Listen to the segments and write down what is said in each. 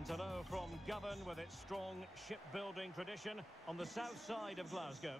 And hello from Govan with its strong shipbuilding tradition on the south side of Glasgow.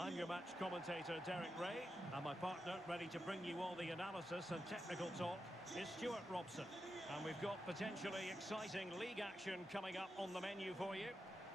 I'm your match commentator Derek Rae and my partner ready to bring you all the analysis and technical talk is Stuart Robson. And we've got potentially exciting league action coming up on the menu for you.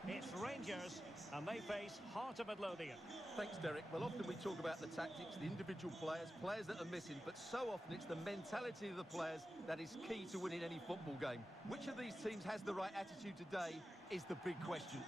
It's Rangers, and they face Heart of Midlothian. Thanks, Derek. Well, often we talk about the tactics, the individual players, players that are missing, but so often it's the mentality of the players that is key to winning any football game. Which of these teams has the right attitude today is the big question.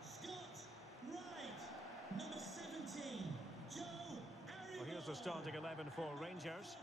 Scott Wright, number 17, Joe Well, here's the starting 11 for Rangers.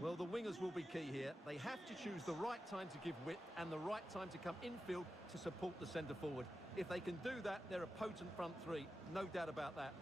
Well, the wingers will be key here. They have to choose the right time to give width and the right time to come infield to support the centre forward. If they can do that, they're a potent front three. No doubt about that.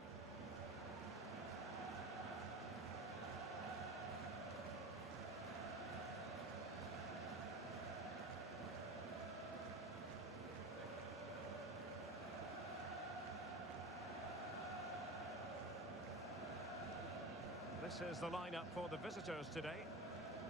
This is the lineup for the visitors today.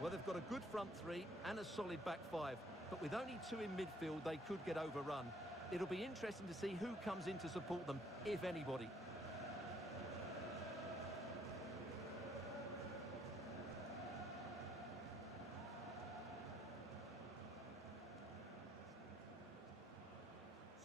Well, they've got a good front three and a solid back five. But with only two in midfield, they could get overrun. It'll be interesting to see who comes in to support them, if anybody.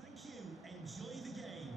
Thank you. Enjoy the game.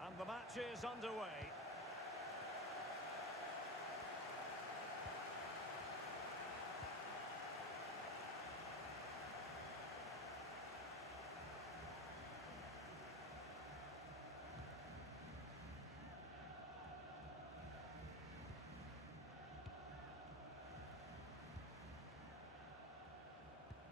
And the is underway.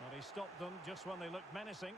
Well, he stopped them just when they looked menacing.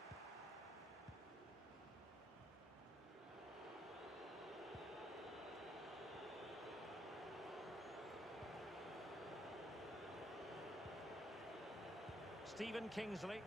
Stephen Kingsley.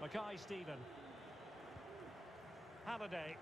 Mackay Steven. Halliday.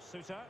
Souttar.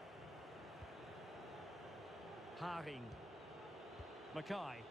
Haring. Mackay.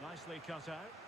Nicely cut out.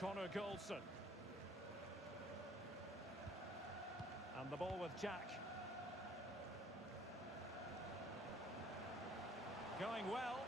Connor Goldson. And the ball with Jack. Going well.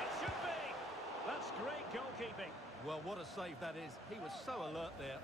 It should be. That's great goalkeeping. Well, what a save that is. He was so alert there.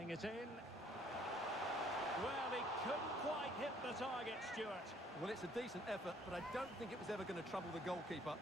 Playing it in. Well, he couldn't quite hit the target, Stuart. Well, it's a decent effort, but I don't think it was ever going to trouble the goalkeeper.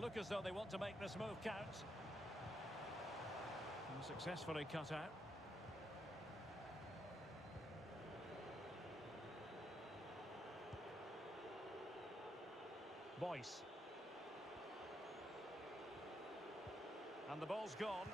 Look as though they want to make this move count. And successfully cut out. Boyce. And the ball's gone.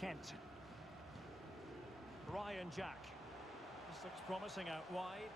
Kent. Ryan Jack. Looks promising out wide.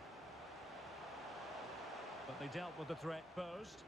But they dealt with the threat posed.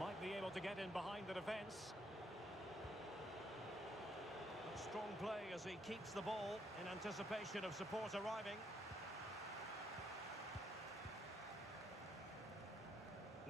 Might be able to get in behind the defence. Strong play as he keeps the ball in anticipation of support arriving.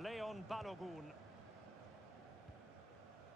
Leon Balogun.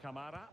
Kamara.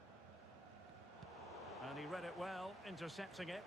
And he read it well, intercepting it.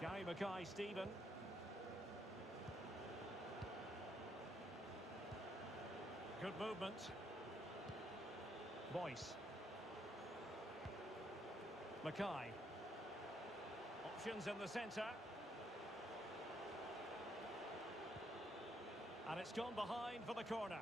Gary Mackay Steven. Good movement. Boyce. Mackay. Options in the centre. And it's gone behind for the corner.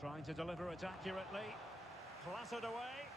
Trying to deliver it accurately. Clattered away.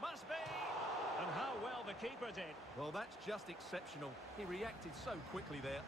Must be! And how well the keeper did. Well, that's just exceptional. He reacted so quickly there.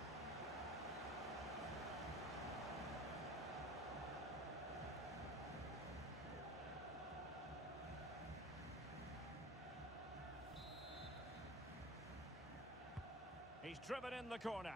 He's driven in the corner.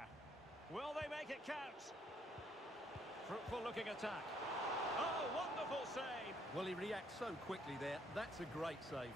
Will they make it count? Fruitful looking attack. Oh, wonderful save. Well, he reacts so quickly there. That's a great save.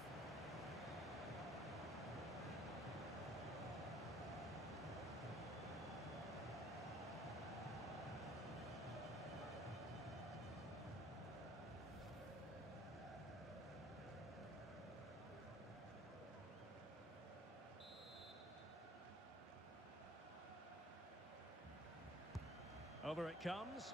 Over it comes.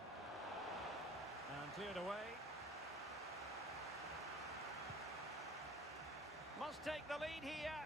And cleared away. Must take the lead here.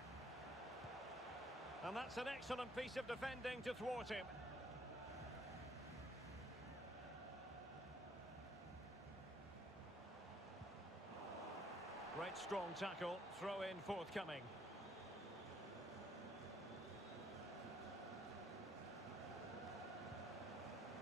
And that's an excellent piece of defending to thwart him. Great strong tackle, throw in forthcoming.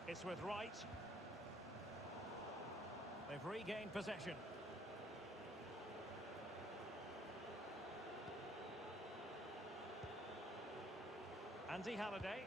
It's with Wright. They've regained possession. Andy Halliday.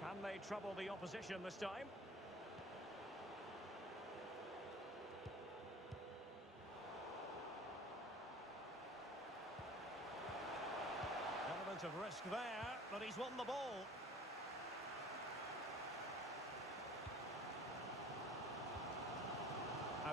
Can they trouble the opposition this time? Element of risk there, but he's won the ball.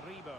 Aribo.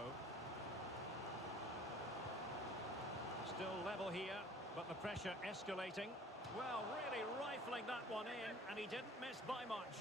Still level here, but the pressure escalating. Well, really rifling that one in, and he didn't miss by much.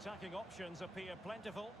Attacking options appear plentiful.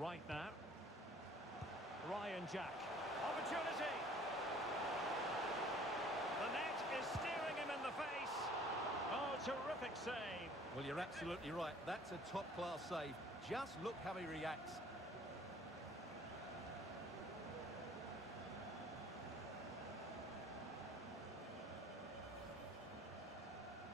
Right now. Ryan Jack. Opportunity! The net is steering him in the face. Oh, terrific save. Well, you're absolutely right. That's a top-class save. Just look how he reacts.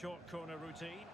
Short corner routine.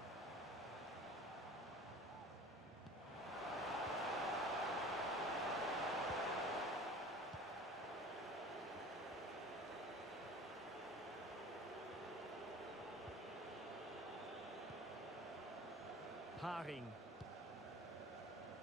Haring.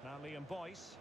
Now Liam Boyce.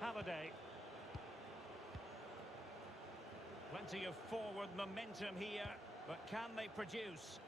Halliday. Plenty of forward momentum here. But can they produce?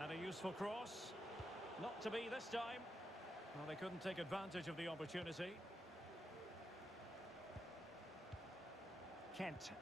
And a useful cross. Not to be this time. Well, they couldn't take advantage of the opportunity. Kent.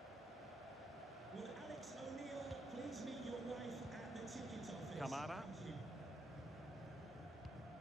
Would Alex O'Neill please meet your wife at the ticket office? Kamara.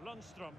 Lundstram.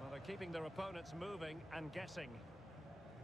Well, they're keeping their opponents moving and guessing.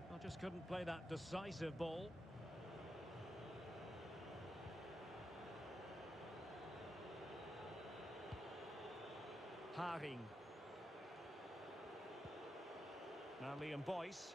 Well, just couldn't play that decisive ball. Haring. Now Liam Boyce.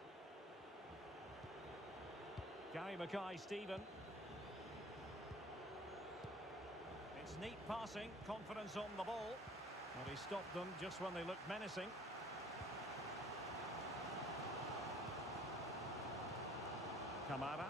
Gary Mackay, Steven. It's neat passing, confidence on the ball. And he stopped them just when they looked menacing. Kamara.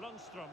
Lundstram.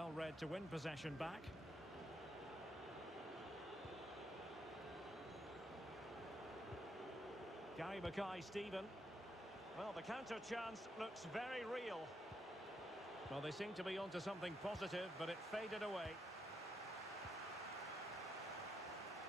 Well read to win possession back. Gary Mackay, Steven. Well, the counter chance looks very real. Well, they seem to be onto something positive, but it faded away.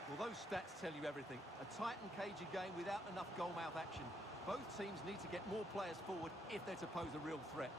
Well, those stats tell you everything. A tight and cagey game without enough goal-mouth action. Both teams need to get more players forward if they're to pose a real threat.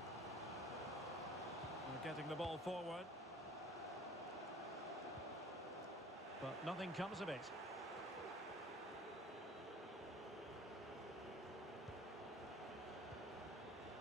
Getting the ball forward. But nothing comes of it.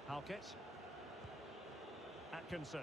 Halkett. Atkinson.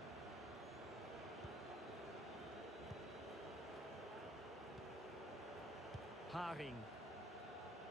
Haring.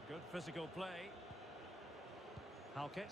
Good physical play. Halkett.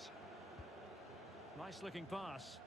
Nice looking pass.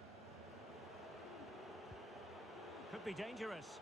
Could be dangerous.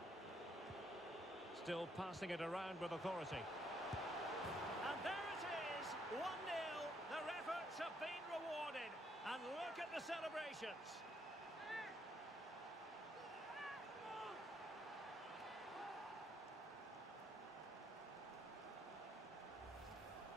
Still passing it around with authority. And there it is! 1-0. Their efforts have been rewarded. And look at the celebrations.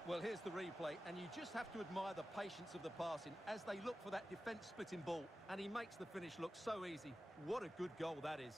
Well, here's the replay, and you just have to admire the patience of the passing as they look for that defence-splitting ball, and he makes the finish look so easy. What a good goal that is.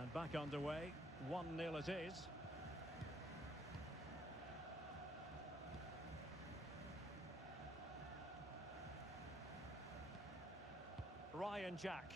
And back underway. 1-0 it is. Ryan Jack.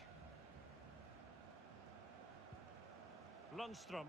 Lundstram.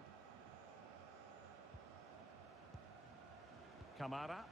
Kamara.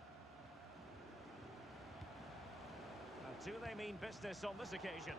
Now, do they mean business on this occasion?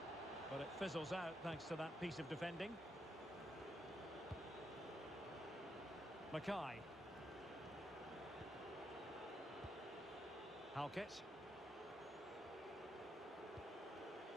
But it fizzles out thanks to that piece of defending. Mackay. Halkett.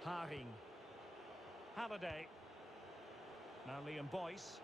Haring. Halliday. Now Liam Boyce.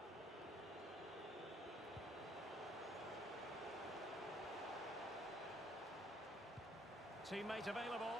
Teammate available.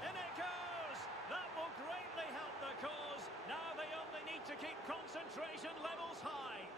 In it goes! That will greatly help the cause. Now they only need to keep concentration levels high.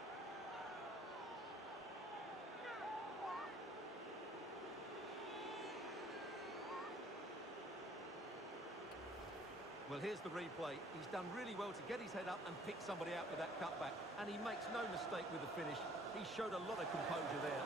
Well, here's the replay. He's done really well to get his head up and pick somebody out with that cutback. And he makes no mistake with the finish. He showed a lot of composure there.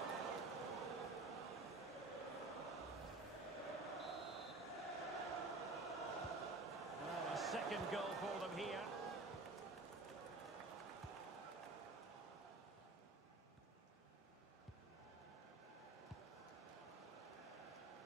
Well, a second goal for them here.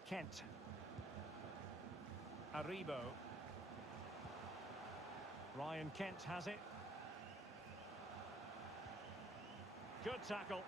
Kent. Aribo. Ryan Kent has it. Good tackle.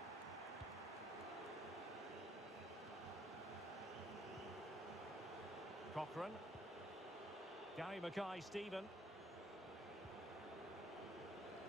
Cochrane. Gary Mackay Steven.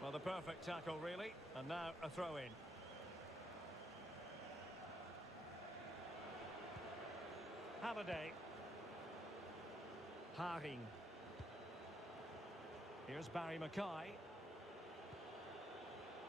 Well, the perfect tackle, really. And now a throw-in. Halliday. Haring. Here's Barrie McKay.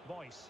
Boyce.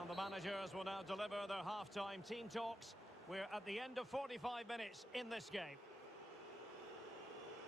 And the managers will now deliver their half-time team talks. We're at the end of 45 minutes in this game.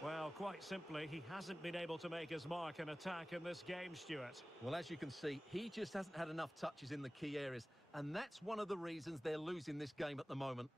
Well, quite simply, he hasn't been able to make his mark and attack in this game, Stuart. Well, as you can see, he just hasn't had enough touches in the key areas, and that's one of the reasons they're losing this game at the moment.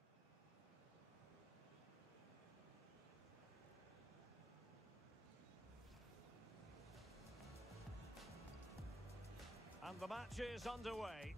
The match is underway.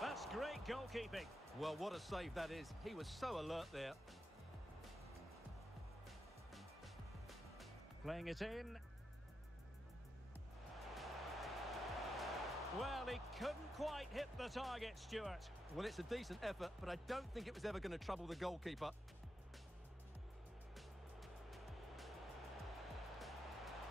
That's great goalkeeping. Well, what a save that is. He was so alert there. Playing it in. Well, he couldn't quite hit the target, Stuart. Well, it's a decent effort, but I don't think it was ever going to trouble the goalkeeper.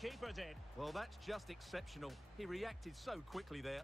Keeper did. Well, that's just exceptional. He reacted so quickly there.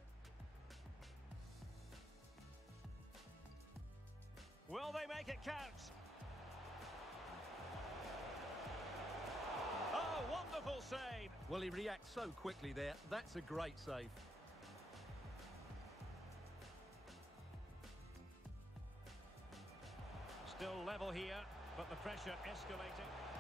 Will they make it count? Oh, wonderful save. Well, he reacts so quickly there. That's a great save. Still level here, but the pressure escalating.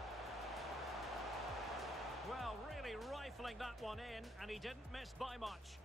Well, really rifling that one in, and he didn't miss by much.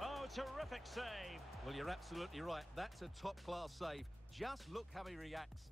Oh, terrific save. Well, you're absolutely right. That's a top-class save. Just look how he reacts.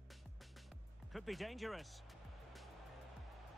Could be dangerous.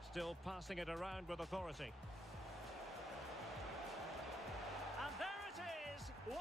Still passing it around with authority. And there it is, 1-0.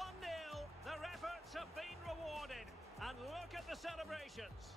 Their efforts have been rewarded. And look at the celebrations.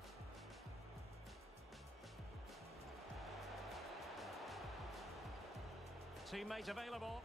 Teammate available.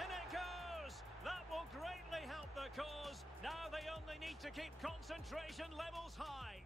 In it goes! That will greatly help the cause. Now they only need to keep concentration levels high.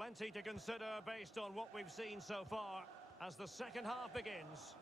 Plenty to consider based on what we've seen so far as the second half begins.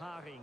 Haring.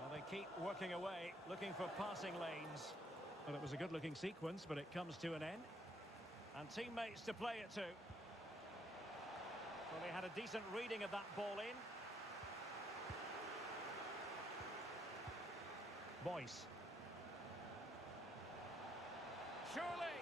Well, they keep working away, looking for passing lanes. Well, it was a good-looking sequence, but it comes to an end. And teammates to play it to. Well, they had a decent reading of that ball in. Boyce. Surely,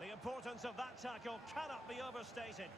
the importance of that tackle cannot be overstated.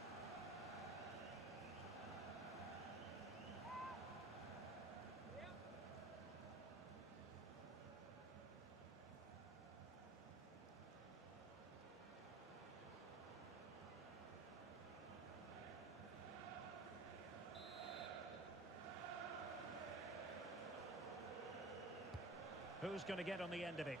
Who's going to get on the end of it?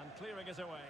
And clearing us away.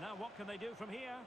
Now what can they do from here?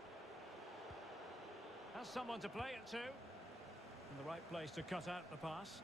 Has someone to play it to. In the right place to cut out the pass.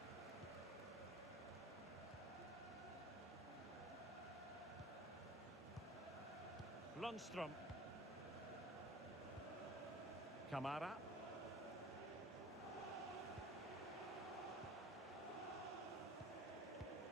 Lundstram. Kamara.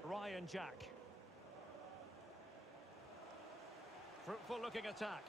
Ryan Jack. Fruitful looking attack.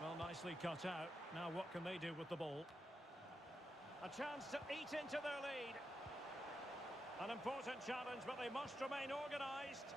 Well, nicely cut out. Now what can they do with the ball? A chance to eat into their lead. An important challenge, but they must remain organised.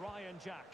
Ryan Jack.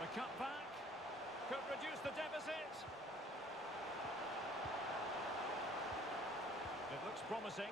The cut back could reduce the deficit. It looks promising.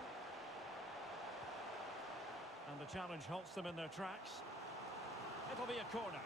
And the challenge halts them in their tracks. It'll be a corner.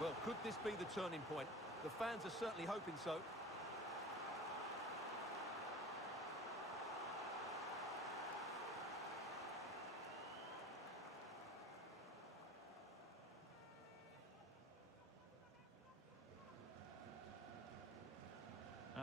Well, could this be the turning point? The fans are certainly hoping so.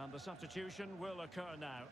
And the substitution will occur now.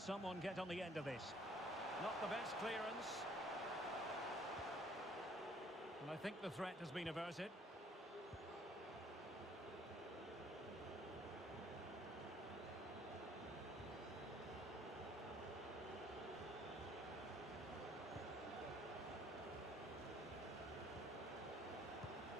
Someone get on the end of this? Not the best clearance. And I think the threat has been averted.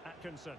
Atkinson.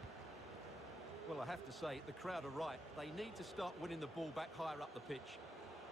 Well, I have to say, the crowd are right. They need to start winning the ball back higher up the pitch.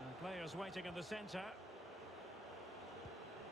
And players waiting in the centre.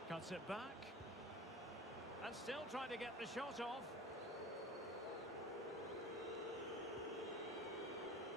Cuts it back. And still trying to get the shot off.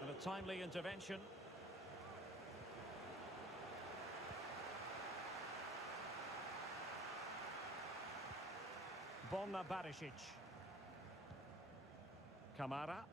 And a timely intervention. Borna Barisic. Kamara.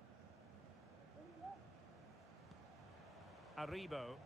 Aribo.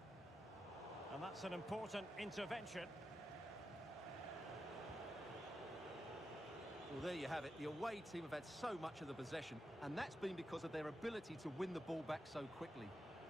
And that's an important intervention. Well, there you have it. The away team have had so much of the possession, and that's been because of their ability to win the ball back so quickly.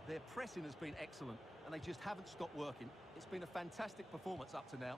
Their pressing has been excellent, and they just haven't stopped working. It's been a fantastic performance up to now.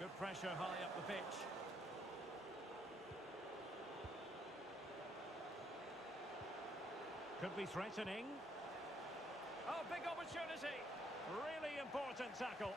Good pressure high up the pitch. Could be threatening. Oh, big opportunity. Really important tackle.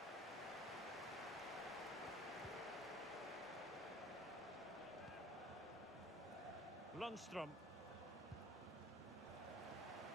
Lundstram.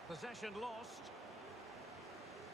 Possession lost.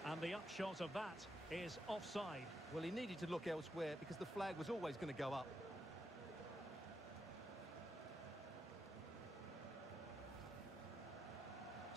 And the upshot of that is offside. Well, he needed to look elsewhere because the flag was always going to go up.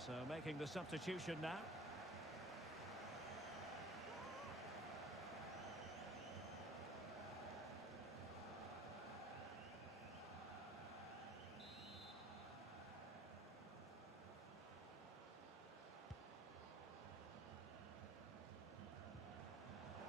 So making the substitution now.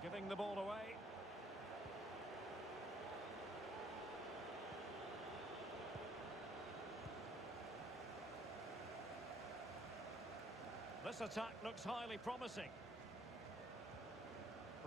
Giving the ball away. Attack looks highly promising.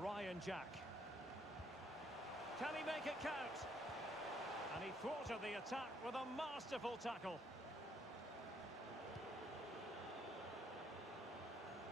Ryan Jack. Can he make it count? And he thwarted the attack with a masterful tackle.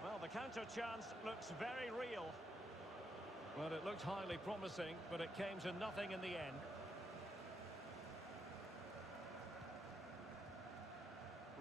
Well, the counter chance looks very real. Well, it looked highly promising, but it came to nothing in the end.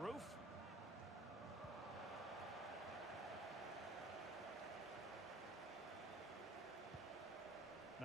Roofe.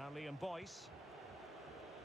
Now Liam Boyce.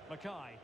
Mackay.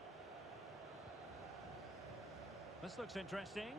This looks interesting.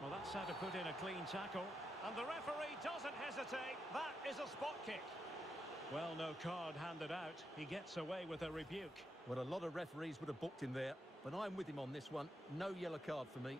Well, that's how to put in a clean tackle. And the referee doesn't hesitate. That is a spot kick. Well, no card handed out. He gets away with a rebuke. Well, a lot of referees would have booked him there, but I'm with him on this one. No yellow card for me.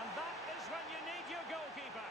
And that is when you need your goalkeeper.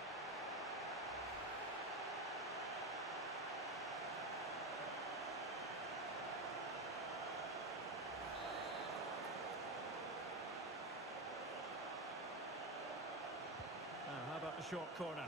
Short corner.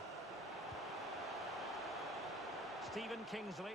Stephen Kingsley.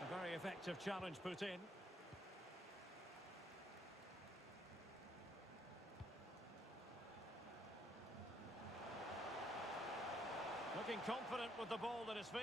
A very effective challenge put in. Looking confident with the ball at his feet.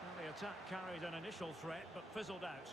Well, the attack carried an initial threat, but fizzled out.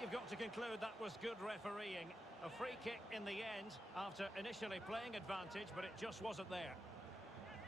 You've got to conclude that was good refereeing. A free kick in the end after initially playing advantage, but it just wasn't there.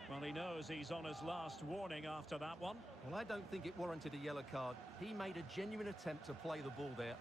Well, he knows he's on his last warning after that one. Well, I don't think it warranted a yellow card. He made a genuine attempt to play the ball there.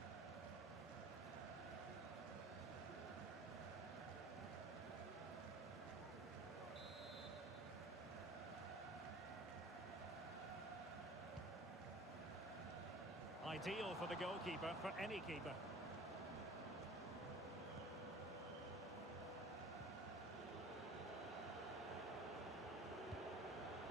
Ideal for the goalkeeper, for any keeper.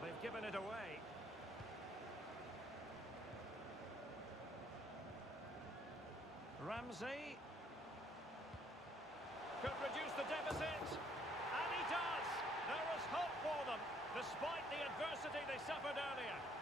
They've given it away. Ramsey. Could reduce the deficit. And he does. There was hope for them, despite the adversity they suffered earlier.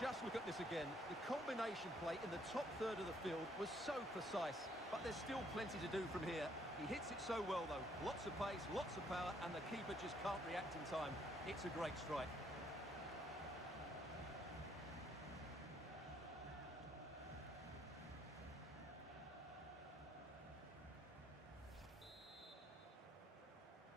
Just look at this again. The combination play in the top third of the field was so precise, but there's still plenty to do from here. He hits it so well, though. Lots of pace, lots of power, and the keeper just can't react in time. It's a great strike.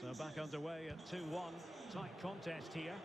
So back underway at 2-1. Tight contest here.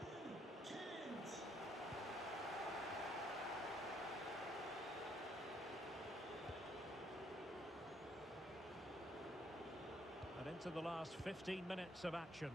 Into the last 15 minutes of action.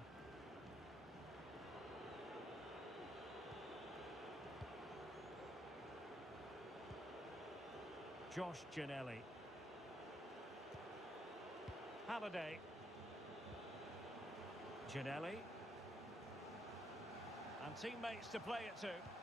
Josh Ginnelly. Halliday. Ginnelly. And teammates to play it to.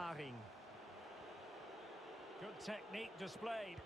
Haring. Good technique displayed.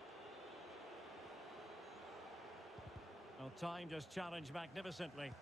Well, time just challenged magnificently.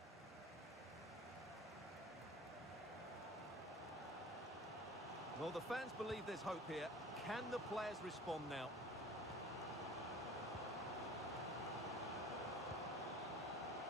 Well, the fans believe there's hope here. Can the players respond now?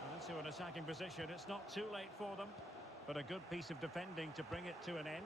Well, into an attacking position. It's not too late for them, but a good piece of defending to bring it to an end.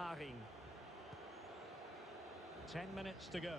Haring. Ten minutes to go.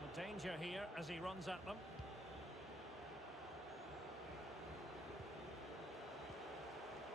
Well, danger here as he runs at them.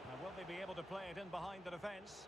Now, will they be able to play it in behind the defence?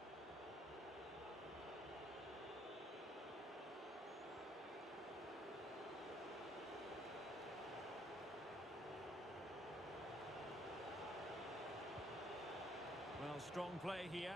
Well, strong play here.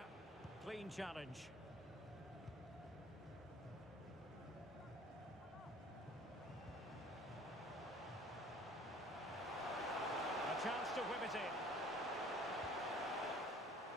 Clean challenge. A chance to whip it in.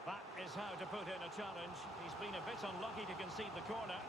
That is how to put in a challenge. He's been a bit unlucky to concede the corner.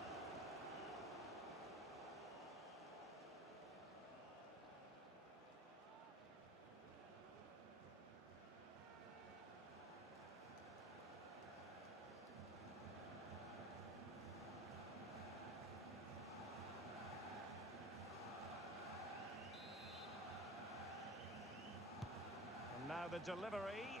And now the delivery.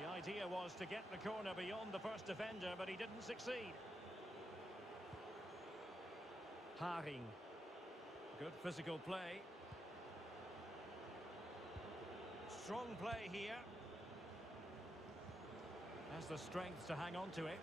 The idea was to get the corner beyond the first defender, but he didn't succeed. Haring. Good physical play. Strong play here. Has the strength to hang on to it.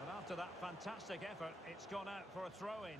And after that fantastic effort, it's gone out for a throw-in.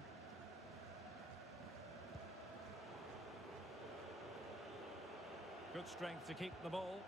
Good strength to keep the ball.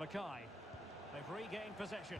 Mackay. They've regained possession.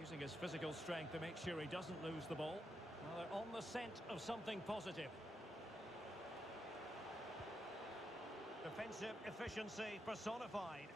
Using his physical strength to make sure he doesn't lose the ball. Well, they're on the scent of something positive. Defensive efficiency personified.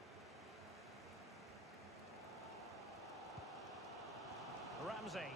Ramsey.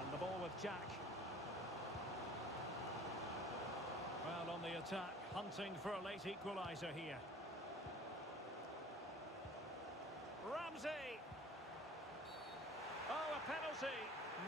And the ball with Jack. Well, on the attack, hunting for a late equaliser here. Ramsey! Oh, a penalty!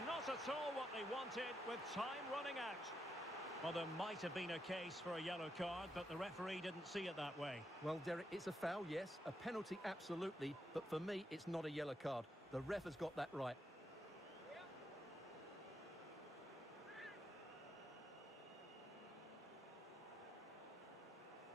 Not at all what they wanted, with time running out. Well, there might have been a case for a yellow card, but the referee didn't see it that way. Well, Derek, it's a foul, yes. A penalty, absolutely. But for me, it's not a yellow card. The ref has got that right.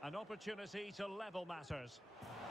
An opportunity to level matters.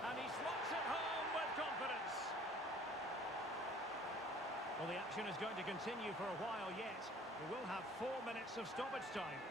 And he slots it home with confidence. Well, the action is going to continue for a while yet. We will have four minutes of stoppage time.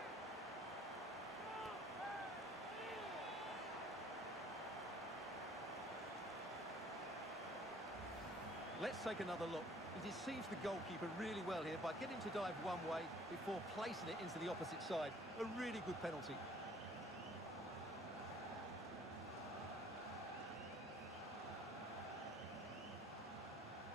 Let's take another look. He deceives the goalkeeper really well here by getting to dive one way before placing it into the opposite side. A really good penalty.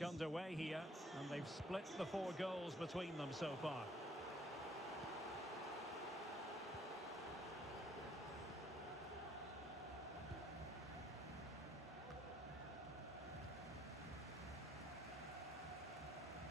Back underway here, and they've split the four goals between them so far.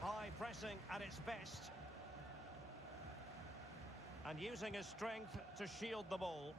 High pressing at its best. And using his strength to shield the ball.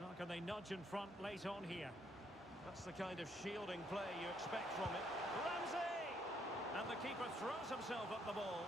Now, can they nudge in front late on here? That's the kind of shielding play you expect from it. Ramsey! And the keeper throws himself at the ball.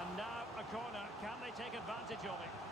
And now a corner. Can they take advantage of it?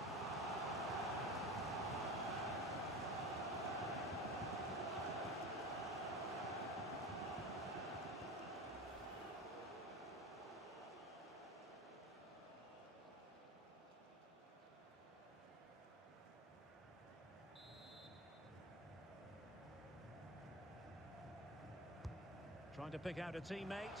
Trying to pick out a teammate.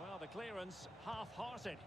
Well, the clearance half-hearted.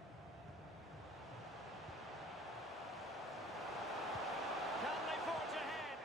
Can they forge ahead?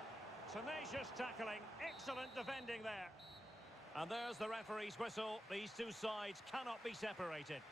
Tenacious tackling, excellent defending there. And there's the referee's whistle. These two sides cannot be separated.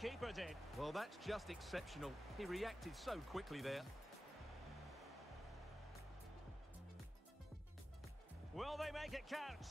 Keeper did. Well, that's just exceptional. He reacted so quickly there. Will they make it count?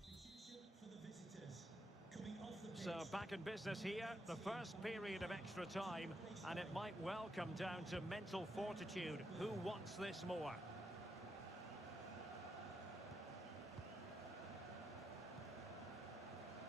Substitution for the visitors. Coming off the pitch. So back in business here, the first period of extra time, and it might well come down to mental fortitude. Who wants this more?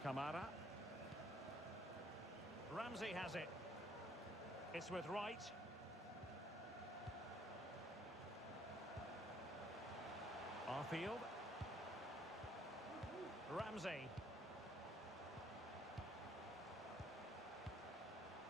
Kamara. Ramsey has it. It's with Wright. Arfield. Ramsey.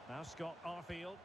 Now Scott Arfield.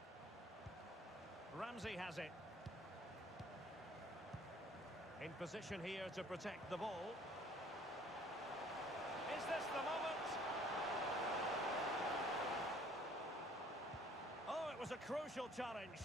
Ramsey has it. In position here to protect the ball. was a crucial challenge.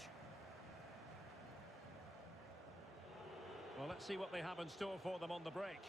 Well, let's see what they have in store for them on the break.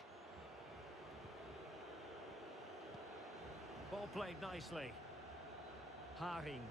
Ball played nicely. Haring.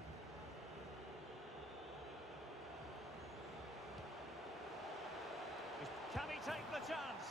Can he take the chance?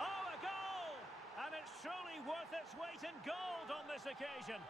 Oh, a goal! And it's surely worth its weight in gold on this occasion.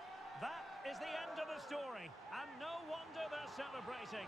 That is the end of the story, and no wonder they're celebrating.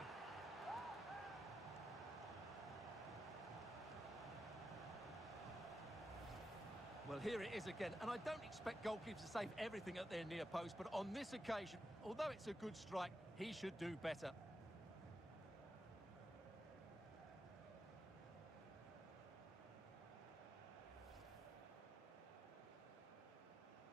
Well, here it is again, and I don't expect goalkeepers to save everything at their near post, but on this occasion, although it's a good strike, he should do better.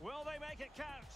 Will they make it count?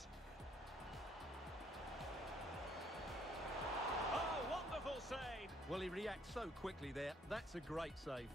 Oh, wonderful save. Well, he reacts so quickly there. That's a great save.